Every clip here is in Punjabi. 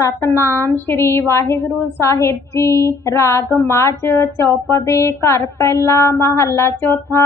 ਸਤਨਾਮ ਸ੍ਰੀ ਵਾਹਿਗੁਰੂ ਸਾਹਿਬ ਜੀ। ਰਾਗ ਮਾਝ ਚੌਪਦੇ ਘਰ ਪਹਿਲਾ ਮਹੱਲਾ ਚੌਥਾ।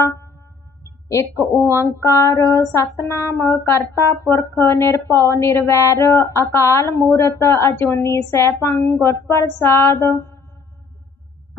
ਇੱਕ ਓੰਕਾਰ ਸਤਨਾਮ ਕਰਤਾ ਪੁਰਖ ਨਿਰਭਉ ਨਿਰਵੈਰ। ਅਕਾਲ ਮੂਰਤ ਅਜੂਨੀ ਸੈਭੰ ਗੁਰ ਪ੍ਰਸਾਦ।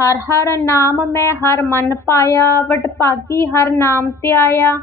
ਹਰ ਹਰ ਨਾਮ ਮੈਂ ਹਰ ਮਨ ਪਾਇਆ ਵਡਭਾਗੀ ਹਰ ਨਾਮ ਧਿਆਇਆ।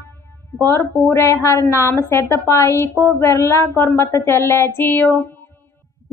ਗੁਰ ਪੂਰੈ ਹਰ ਨਾਮ ਸਿੱਧ ਪਾਈ, ਕੋ ਵਿਰਲਾ ਗੁਰਮਤਿ ਚੱਲੈ ਜੀਉ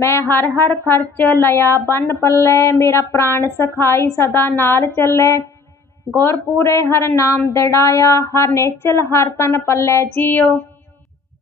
ਮੈਂ ਹਰ ਹਰ ਖਰਚ ਲਿਆ, ਬੰਨ ਪੱਲੇ, ਮੇਰਾ ਪ੍ਰਾਣ ਸਖਾਈ ਸਦਾ ਨਾਲ ਚੱਲੇ। ਗੁਰ ਪੂਰੇ ਹਰ ਨਾਮ ਦੜਾਇਆ, ਹਰ ਨਿਚਲ ਹਰ ਤਨ ਪੱਲੇ ਜੀਉ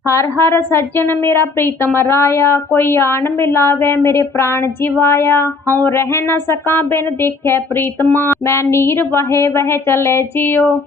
ਹਰ ਹਰ ਸੱਜਣ ਮੇਰਾ ਪ੍ਰੀਤਮ ਰਾਇਆ, ਕੋਈ ਆਣ ਮਿਲਾਵੇ ਮੇਰੇ ਪ੍ਰਾਣ ਜਿਵਾਇਆ। ਹਉ ਰਹਿ ਨਾ ਸਕਾਂ ਬਿਨ ਦੇਖੈ ਪ੍ਰੀਤਮਾ, ਮੈਂ ਨੀਰ ਵਹੇ ਵਹਿ ਚਲੇ ਜਿਓ।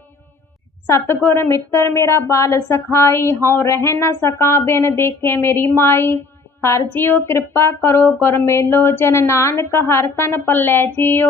ਸਤਿਗੁਰ ਮਿੱਤਰ ਮੇਰਾ ਬਾਲ ਸਖਾਈ, ਹਉ ਰਹਿ ਨਾ ਸਕਾਂ ਬਿਨ ਦੇਖੇ ਮੇਰੀ ਮਾਈ। ਹਰ ਜੀਉ ਕਿਰਪਾ ਕਰੋ ਗੁਰ ਮੇਲੋ ਜਨ ਨਾਨਕ ਹਰ ਤਨ ਪੱਲੇ ਜੀਉ